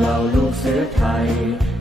เราลูกเสือไทย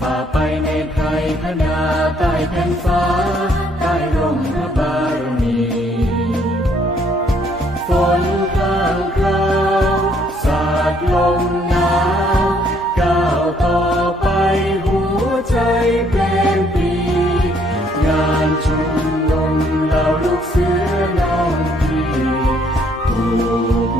ฝ่าไปในไพรพนาใต้แผ่นฟ้าใต้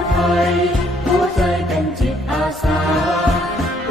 ลูกเสือไทยหัวใจเป็นจิตอาสา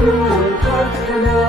ร่วมพัฒนา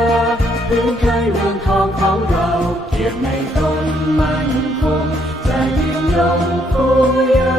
พื้นไทยเมืองทองของเราเกียรติในตนมั่นคงใจยืนยงคู่เย้า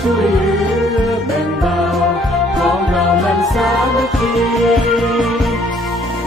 ช่วยเหลือแบ่งเบาของเรามันสามัคคี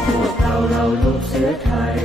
พวกเราเราลูกเสือไทย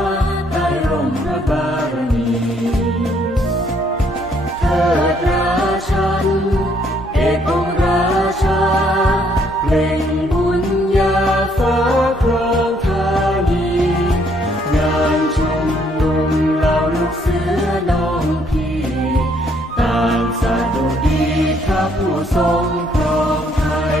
ทรงครองไทย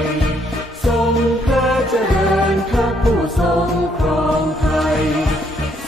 ทรงพระเจริญข้าผู้ทรงครองไทย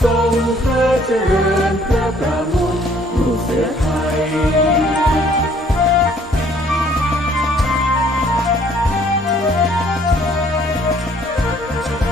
ทรงพระเจริญพระประมุขลูกเสือไทย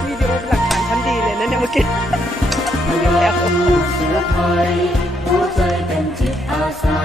วิดีโอเป็นหลักฐานทันดีเลยนะเนี่ยเมื่อกี้พยาลูกเสือไทยหัวใจเป็นจิตอาสา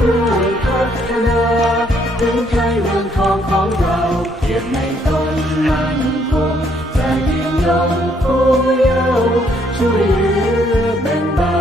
ร่วมพัฒนา พื้นไทยเมืองทองของเราเกียรติในตนมั่นคงใจยืนยงคู่เย้าช่วยเหลือแบ่งเบา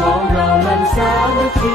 ของเรามันสามัคคี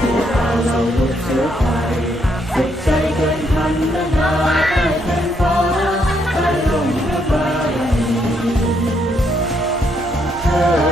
พวกเราเราลูกเสือไทยสุขใจเกินพันนานาใต้แผ่นฟ้าใต้ลมพระบารมีเถิด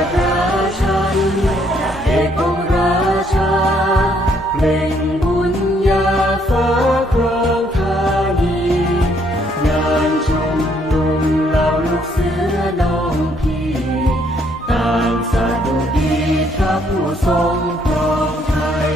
รงครองไทย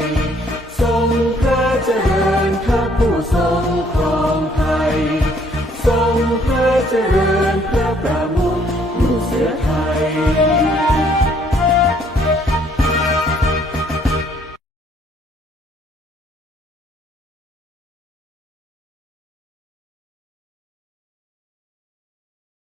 ทรงพระเจริญพระผู้ทรงครองไทย ทรงพระเจริญ